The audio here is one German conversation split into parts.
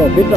So, bitte.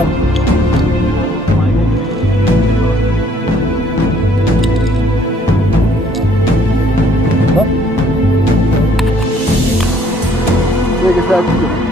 Hopp. Mir gefällt es.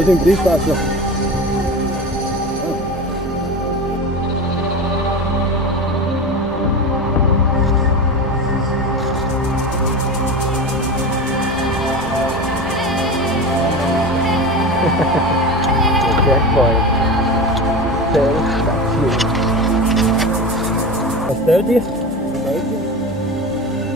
housing please pass sir. Checkpoint. Selfie. Selfie.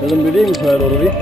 Das ist ein Bewegungsmelder, oder wie?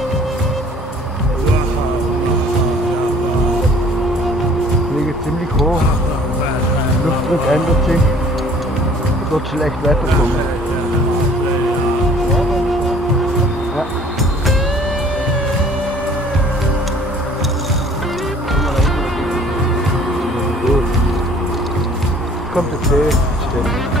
Kommt to her.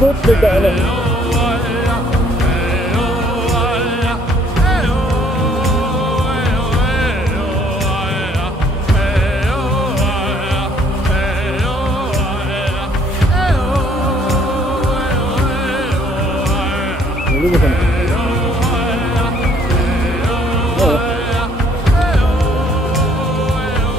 我吃定了。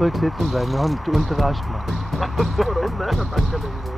Zurück sitzen bleiben, wir haben die Unterrasch gemacht.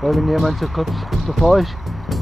Weil wenn jemand so kurz davor ist,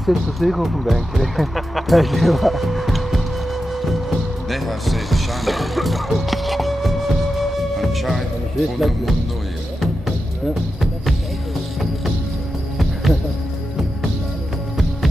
sitzt er sicher auf dem Bänkchen. Das ist immer- Deja ser shana. Anchai, Schlecht todo bleibt. mundo hier. Ja.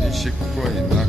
Ich koi na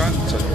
ちゃんちゃん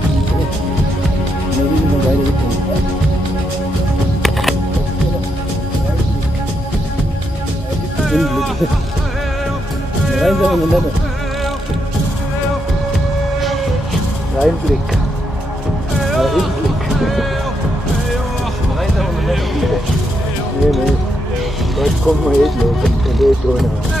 Надеюсь, понял.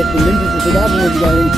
ettim. Bizi tedavi ediyorum.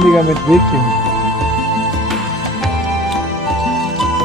Verständiger mit Wegkind.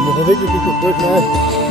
Wir sind wirklich gut, ne?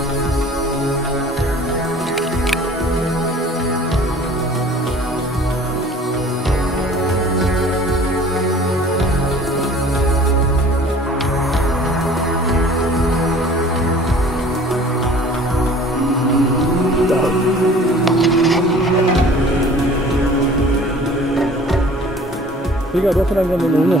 사람이 하면 너무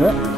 네?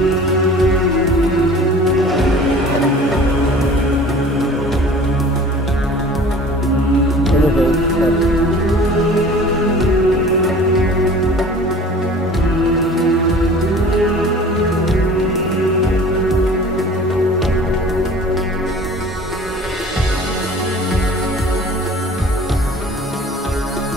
Thank